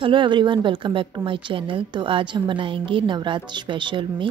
Hello everyone welcome back to my channel तो आज हम बनाएँगे नवरात्र स्पेशल में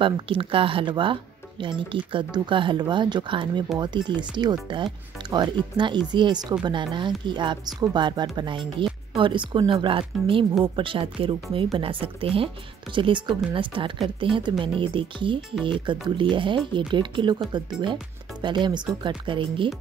पम्पकिन का हलवा, यानी कि कद्दू का हलवा, जो खाने में बहुत ही टेस्टी होता है। और इतना इजी है इसको बनाना कि आप इसको बार बार बनाएँगे और इसको नवरात्र में भोग प्रसाद के रूप में भी बना सकते हैं। तो चलिए इसको बनाना स्टार्ट करते हैं। तो मैंने ये देखिए, ये कद्दू लिया है। ये डेढ़ किलो का कद्दू है। पहले हम इसको कट करेंगे।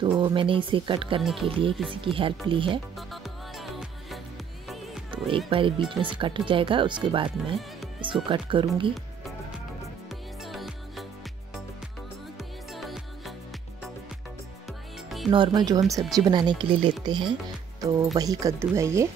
तो मैंने इसे कट करने के लिए किसी की हेल्प ली है। तो एक बार बीच में से कट हो जाएगा, उसके बाद मैं इसको कट करूँगी। नॉर्मल जो हम सब्ज़ी बनाने के लिए लेते हैं तो वही कद्दू है ये।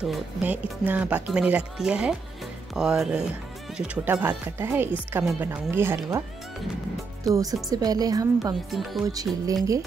तो मैं इतना बाकी मैंने रख दिया है, और जो छोटा भाग कटा है, इसका मैं बनाऊँगी हलवा। तो सबसे पहले हम पम्पकिन को छील लेंगे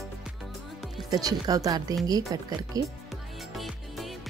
इसका छिलका उतार देंगे कट करके।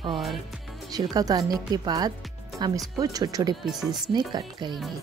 और छिलका उतारने के बाद हम इसको छोटे छोटे पीसेस में कट करेंगे।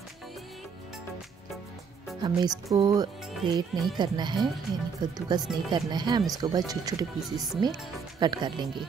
हमें इसको ग्रेट नहीं करना है, यानी कद्दूकस नहीं करना है, हम इसको बस छोटे छोटे पीसेस में कट कर लेंगे।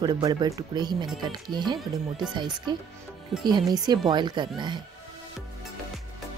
थोड़े बड़े बड़े टुकड़े ही मैंने कट किए हैं, थोड़े मोटे साइज़ के, क्योंकि हमें इसे बॉईल करना है।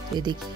तो ये देखिए,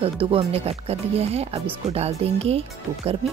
कद्दू को हमने कट कर लिया है, अब इसको डाल देंगे कुकर में।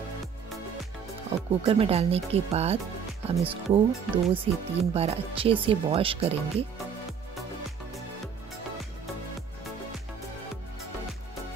और कुकर में डालने के बाद हम इसको दो से तीन बार अच्छे से वॉश करेंगे।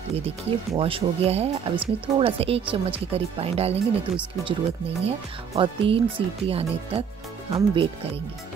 तो ये देखिए वॉश हो गया है। अब इसमें थोड़ा सा एक चम्मच के करीब पानी डालेंगे, नहीं तो उसकी ज़रूरत नहीं है और तीन सीटी आने तक हम वेट करेंगे।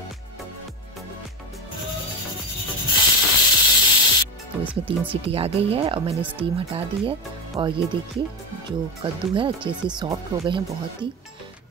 तो इसमें तीन सीटी आ गई है और मैंने स्टीम हटा दी है। और ये देखिए, जो कद्दू है, अच्छे से सॉफ्ट हो गए हैं बहुत ही।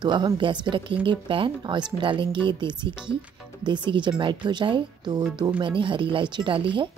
तो अब हम गैस पे रखेंगे पैन और इसमें डालेंगे देसी घी। देसी घी जब मेल्ट हो जाए तो दो मैंने हरी इलायची डाली है,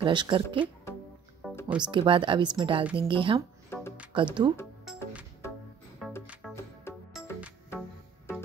क्रश करके। उसके बाद अब इसमें डाल देंगे हम कद्दू।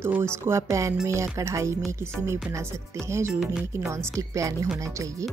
तो इसको आप पैन में या कढ़ाई में किसी में भी बना सकते हैं। ज़रूरी नहीं है कि नॉन स्टिक पैन ही होना चाहिए।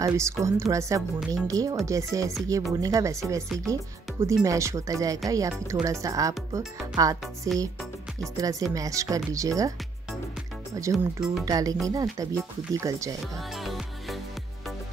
अब इसको हम थोड़ा सा भूनेंगे और जैसे जैसे ये भूनेगा, वैसे वैसे ये खुद ही मैश होता जाएगा या फिर थोड़ा सा आप हाथ से इस तरह से मैश कर लीजिएगा। और जब हम दूध डालेंगे ना, तब ये खुद ही गल जाएगा।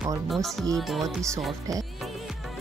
ऑलमोस्ट ये बहुत ही सॉफ्ट है।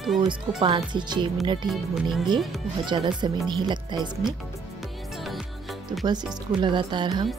तो इसको पाँच से छः मिनट ही भूनेंगे। बहुत ज़्यादा समय नहीं लगता इसमें। तो बस इसको लगातार हम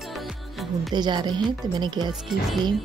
भूनते जा रहे हैं। तो मैंने गैस की फ्लेम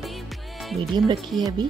मीडियम रखी है अभी।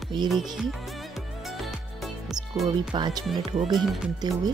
तो ये देखिए, इसको अभी पाँच मिनट हो गए हैं भूनते हुए।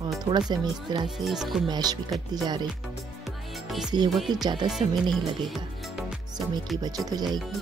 और थोड़ा सा मैं इस तरह से इसको मैश भी करती जा रही इससे ये होगा कि ज़्यादा समय नहीं लगेगा। समय की बचत हो जाएगी।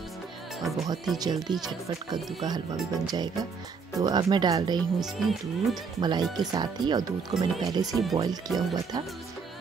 और बहुत ही जल्दी झटपट कद्दू का हलवा भी बन जाएगा। तो अब मैं डाल रही हूँ इसमें दूध, मलाई के साथ ही, और दूध को मैंने पहले से ही बॉईल किया हुआ था।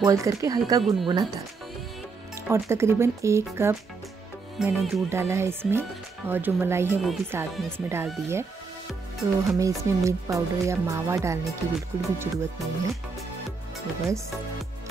बॉईल करके हल्का गुनगुना था। और तकरीबन एक कप मैंने दूध डाला है इसमें, और जो मलाई है वो भी साथ में इसमें डाल दी है। तो हमें इसमें मिल्क पाउडर या मावा डालने की बिल्कुल भी ज़रूरत नहीं है। तो बस,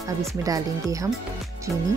अब इसमें डालेंगे हम चीनी।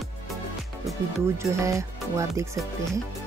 क्योंकि तो दूध जो है, वो आप देख सकते हैं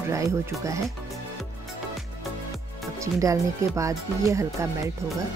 ड्राई हो चुका है। अब चीनी डालने के बाद भी ये हल्का मेल्ट होगा।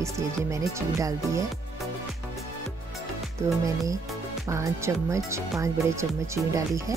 इस स्टेज में मैंने चीनी डाल दी है तो मैंने पाँच चम्मच, पाँच बड़े चम्मच चीनी डाली है।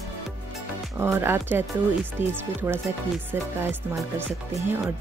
और आप चाहे तो इस स्टेज पे थोड़ा सा केसर का इस्तेमाल कर सकते हैं और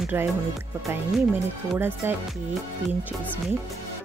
ड्राई होने तक पकाएँगे। मैंने थोड़ा सा एक पिंच इसमें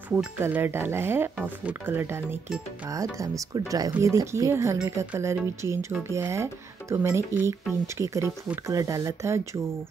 फ़ूड कलर डाला है और फ़ूड कलर डालने के बाद हम इसको ड्राई ये देखिए हलवे का कलर भी चेंज हो गया है। तो मैंने एक पिंच के करीब फ़ूड कलर डाला था जो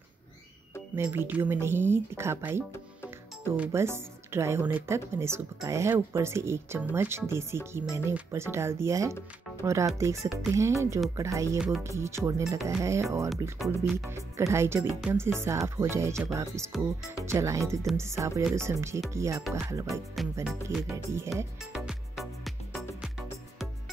मैं वीडियो में नहीं दिखा पाई। तो बस ड्राई होने तक मैंने इसको पकाया है। ऊपर से एक चम्मच देसी घी मैंने ऊपर से डाल दिया है। और आप देख सकते हैं, जो कढ़ाई है वो घी छोड़ने लगा है और बिल्कुल भी कढ़ाई जब एकदम से साफ़ हो जाए, जब आप इसको चलाएँ तो एकदम से साफ़ हो जाए तो समझिए कि आपका हलवा एकदम बन के रेडी है।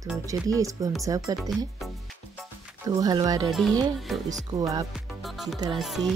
तो चलिए इसको हम सर्व करते हैं। तो हलवा रेडी है तो इसको आप इसी तरह से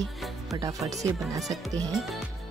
फटाफट से बना सकते हैं।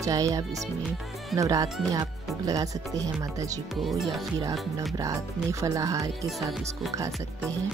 चाहे आप इसमें नवरात्र में आप भोग लगा सकते हैं माता जी को, या फिर आप नवरात्र में फलाहार के साथ इसको खा सकते हैं।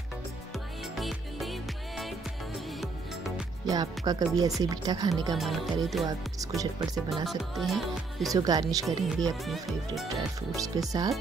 या आपका कभी ऐसे मीठा खाने का मन करे तो आप इसको झटपट से बना सकते हैं। इसको गार्निश करेंगे अपने फेवरेट ड्राई फ्रूट्स के साथ।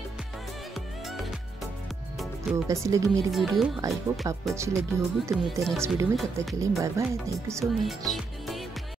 तो कैसी लगी मेरी वीडियो? आई होप आपको अच्छी लगी होगी। तो मिलते हैं नेक्स्ट वीडियो में। तब तक के लिए bye bye thank you so much